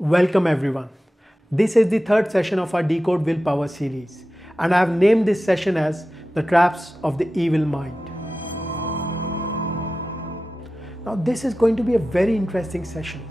Welcome everyone. This is the third session of our Decode Willpower series, and I have named this session as The Traps of the Evil Mind. Now, this is going to be a very interesting session.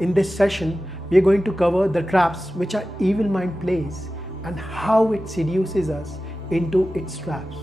In this session, we are going to cover the traps which our evil mind plays and how it seduces us into its traps,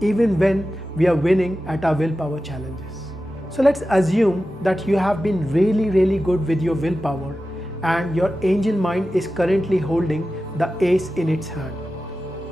even when we are winning at our willpower challenges. So let's assume that you have been really, really good with your willpower and your angel mind is currently holding the ace in its hand.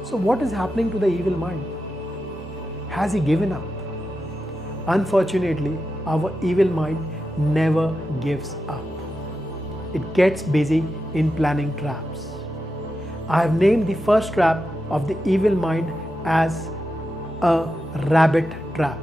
So, what is happening to the evil mind? Has he given up? Unfortunately, our evil mind never gives up. It gets busy in planning traps. I have named the first trap of the evil mind as a rabbit trap.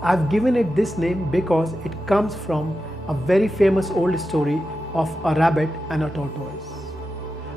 I've given it this name because it comes from a very famous old story of a rabbit and a tortoise.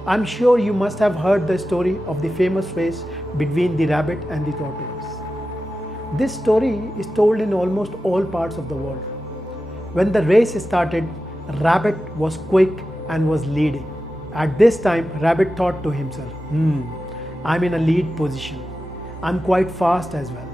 I'm sure you must have heard the story of the famous race between the rabbit and the tortoise. This story is told in almost all parts of the world. When the race started, Rabbit was quick and was leading. At this time, Rabbit thought to himself, hmm, I'm in a lead position. I'm quite fast as well.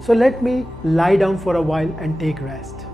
So let me lie down for a while and take rest.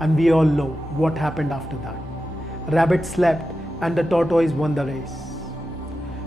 And we all know what happened after that. Rabbit slept and the tortoise won the race.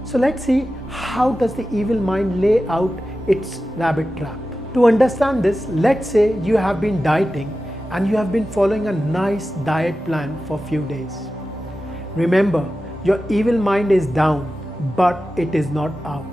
So let's see how does the evil mind lay out its rabbit trap. To understand this, let's say you have been dieting and you have been following a nice diet plan for few days. Remember, your evil mind is down, but it is not out.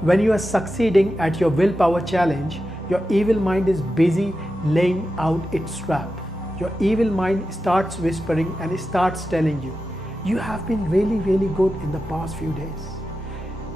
When you are succeeding at your willpower challenge, your evil mind is busy laying out its trap. Your evil mind starts whispering and it starts telling you, you have been really, really good in the past few days.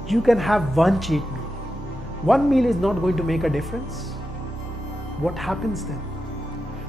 You can have one cheat meal. One meal is not going to make a difference. What happens then?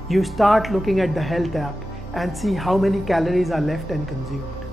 You start looking at the health app and see how many calories are left and consumed.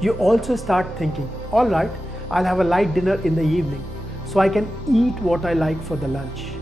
You also start thinking, all right, I'll have a light dinner in the evening so I can eat what I like for the lunch.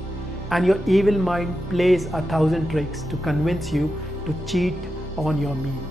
And your evil mind plays a thousand tricks to convince you to cheat on your meal.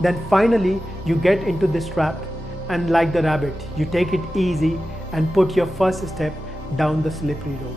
Then finally, you get into this trap, and like the rabbit, you take it easy and put your first step down the slippery road.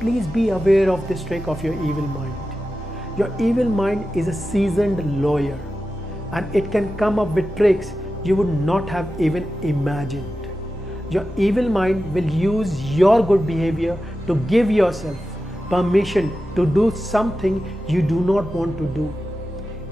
Please be aware of this trick of your evil mind. Your evil mind is a seasoned lawyer and it can come up with tricks you would not have even imagined. Your evil mind will use your good behavior to give yourself permission to do something you do not want to do.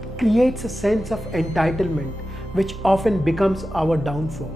It creates a sense of entitlement which often becomes our downfall.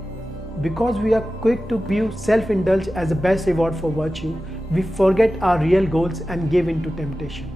Because we are quick to view self indulge as the best reward for virtue, we forget our real goals and give in to temptation.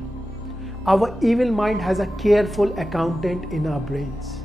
Our evil mind has a careful accountant in our brains,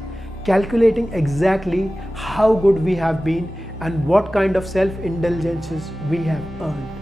calculating exactly how good we have been and what kind of self indulgences we have earned.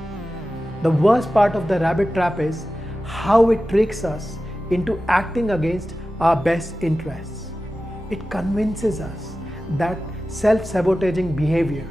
The worst part of the rabbit trap is how it tricks us into acting against our best interests. It convinces us that self sabotaging behavior,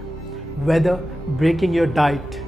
whether breaking your diet,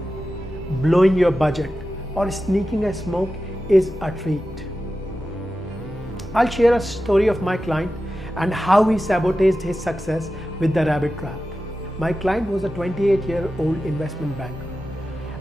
blowing your budget, or sneaking a smoke, is a treat. I'll share a story of my client and how he sabotaged his success with the rabbit trap. My client was a 28 year old investment banker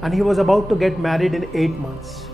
and he was about to get married in 8 months.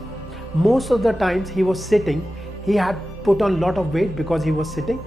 Most of the times he was sitting, he had put on a lot of weight because he was sitting.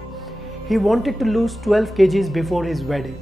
He wanted to lose 12 kgs before his wedding.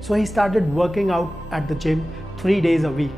So he started working out at the gym 3 days a week.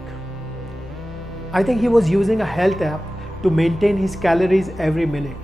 I think he was using a health app to maintain his calories every minute.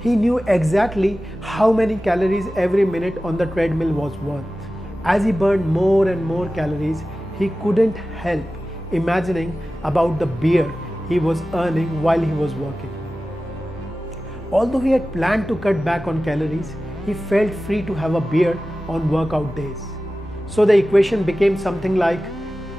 He knew exactly how many calories every minute on the treadmill was worth. As he burned more and more calories, he couldn't help imagining about the beer he was earning while he was working. Although he had planned to cut back on calories, he felt free to have a beer on workout days. So the equation became something like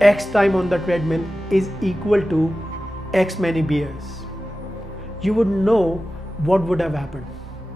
X time on the treadmill is equal to X many beers. You would know what would have happened.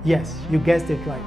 Yes, you guessed it right.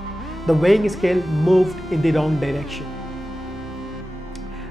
The weighing scale moved in the wrong direction.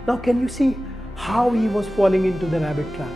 Now, can you see how he was falling into the rabbit trap?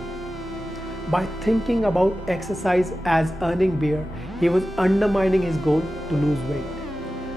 By thinking about exercise as earning beer, he was undermining his goal to lose weight.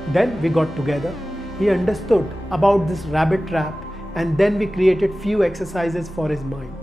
Then we got together. He understood about this rabbit trap and then we created few exercises for his mind.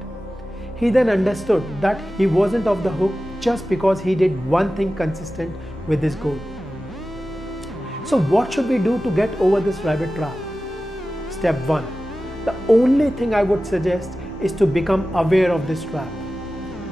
He then understood that he wasn't off the hook just because he did one thing consistent with his goal. So, what should we do to get over this rabbit trap? Step 1 The only thing I would suggest is to become aware of this trap.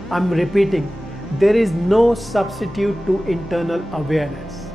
I'm repeating, there is no substitute to internal awareness.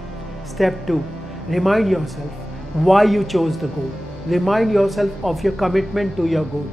Step 2 Remind yourself why you chose the goal. Remind yourself of your commitment to your goal.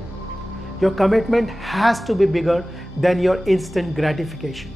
Your commitment has to be bigger than your instant gratification.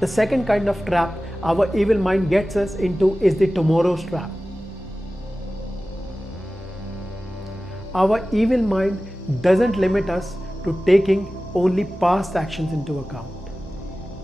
The second kind of trap our evil mind gets us into is the tomorrow's trap. Our evil mind doesn't limit us to taking only past actions into account.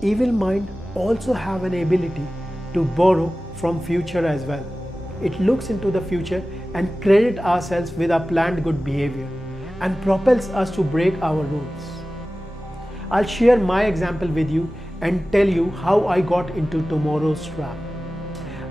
Evil mind also have an ability to borrow from future as well. It looks into the future and credit ourselves with our planned good behavior and propels us to break our rules. I'll share my example with you and tell you how I got into tomorrow's trap.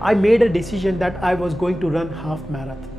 I made a decision that I was going to run half marathon.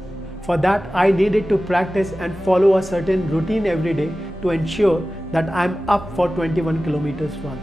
For that, I needed to practice and follow a certain routine every day to ensure that I'm up for 21 kilometers run.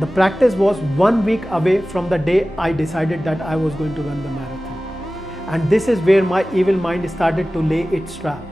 The practice was one week away from the day I decided that I was going to run the marathon. And this is where my evil mind started to lay its trap.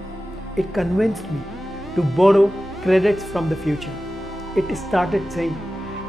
It convinced me to borrow credits from the future. It started saying,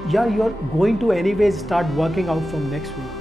Yeah, you're going to anyways start working out from next week.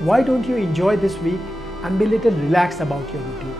Why don't you enjoy this week and be a little relaxed about your routine?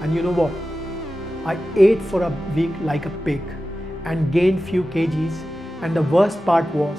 And you know what? I ate for a week like a pig and gained few kgs and the worst part was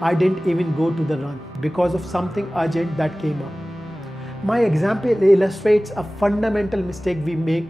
I didn't even go to the run because of something urgent that came up. My example illustrates a fundamental mistake we make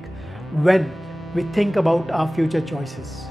when we think about our future choices.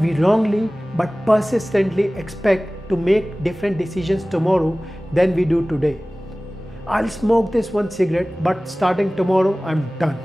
We wrongly but persistently expect to make different decisions tomorrow than we do today. I'll smoke this one cigarette, but starting tomorrow, I'm done.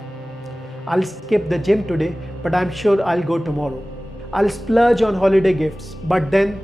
I'll skip the gym today, but I'm sure I'll go tomorrow. I'll splurge on holiday gifts, but then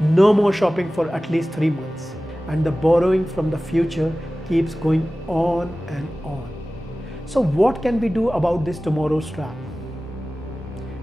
no more shopping for at least three months. And the borrowing from the future keeps going on and on. So, what can we do about this tomorrow's trap?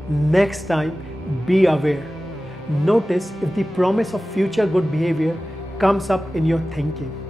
Next time, be aware. Notice if the promise of future good behavior comes up in your thinking.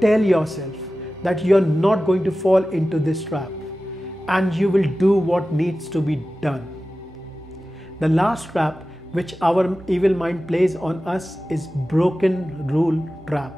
Tell yourself that you're not going to fall into this trap and you will do what needs to be done. The last trap which our evil mind plays on us is broken rule trap.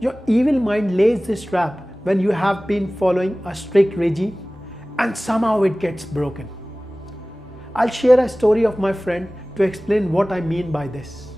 Your evil mind lays this trap when you have been following a strict regime and somehow it gets broken. I'll share a story of my friend to explain what I mean by this.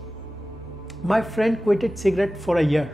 My friend quitted cigarette for a year.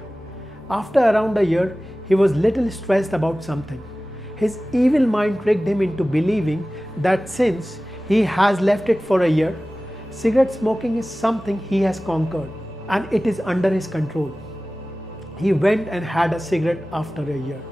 After around a year, he was little stressed about something. His evil mind tricked him into believing that since he has left it for a year, cigarette smoking is something he has conquered and it is under his control. He went and had a cigarette after a year.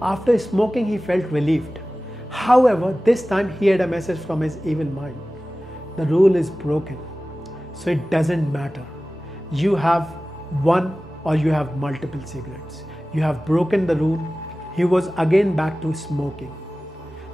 After smoking, he felt relieved. However, this time he had a message from his evil mind. The rule is broken, so it doesn't matter You have one or you have multiple cigarettes. You have broken the rule. He was again back to smoking.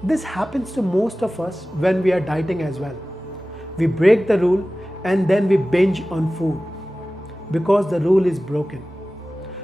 This happens to most of us when we are dieting as well. We break the rule and then we binge on food because the rule is broken.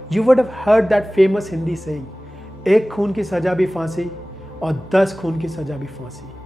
You would have heard that famous Hindi saying, एक खून की सजा भी फांसी और दस खून की सजा भी फांसी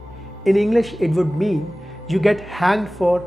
in English, it would mean you get hanged for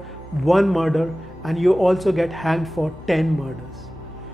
one murder and you also get hanged for 10 murders.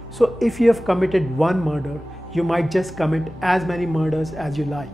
So, if you have committed one murder, you might just commit as many murders as you like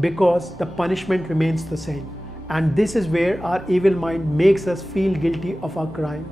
because the punishment remains the same. And this is where our evil mind makes us feel guilty of our crime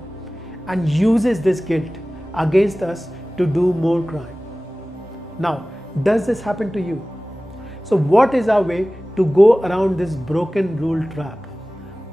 and uses this guilt against us to do more crime. Now, does this happen to you? So, what is our way to go around this broken rule trap?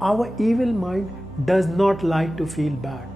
Our evil mind does not like to feel bad.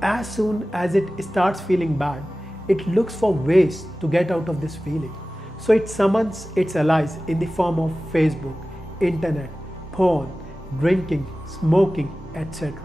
As soon as it starts feeling bad, it looks for ways to get out of this feeling. So it summons its allies in the form of Facebook, internet, porn, drinking, smoking, etc.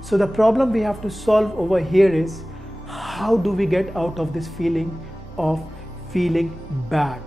So the problem we have to solve over here is how do we get out of this feeling of feeling bad?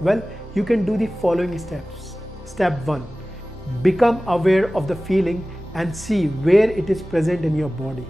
Well, you can do the following steps. Step 1 Become aware of the feeling and see where it is present in your body.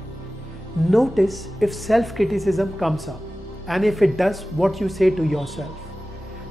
Notice if self criticism comes up and if it does, what you say to yourself.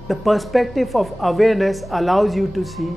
The perspective of awareness allows you to see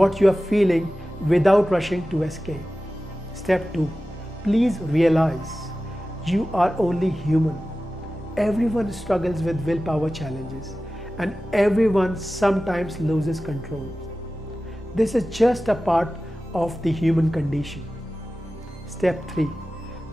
what you are feeling without rushing to escape. Step 2 Please realize you are only human. Everyone struggles with willpower challenges and everyone sometimes loses control. This is just a part of the human condition. Step 3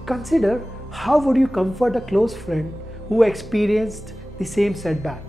Consider how would you comfort a close friend who experienced the same setback?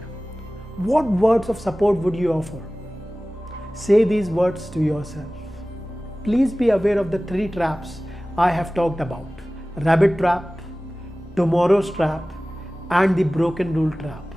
What words of support would you offer? Say these words to yourself. Please be aware of the three traps I have talked about rabbit trap, tomorrow's trap, and the broken rule trap.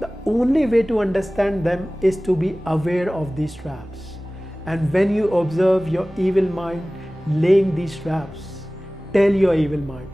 The only way to understand them is to be aware of these traps. And when you observe your evil mind laying these traps, tell your evil mind,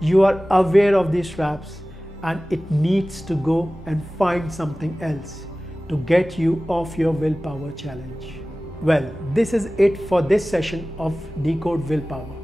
you are aware of these traps and it needs to go and find something else to get you off your willpower challenge. Well, this is it for this session of Decode Willpower,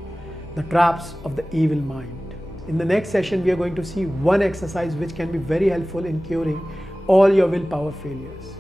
the traps of the evil mind. In the next session, we are going to see one exercise which can be very helpful in curing all your willpower failures.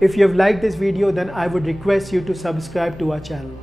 If you have liked this video, then I would request you to subscribe to our channel.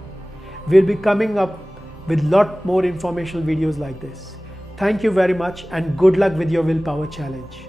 We'll be coming up with lot more informational videos like this. Thank you very much and good luck with your willpower challenge.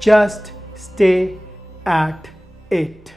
Just stay at it.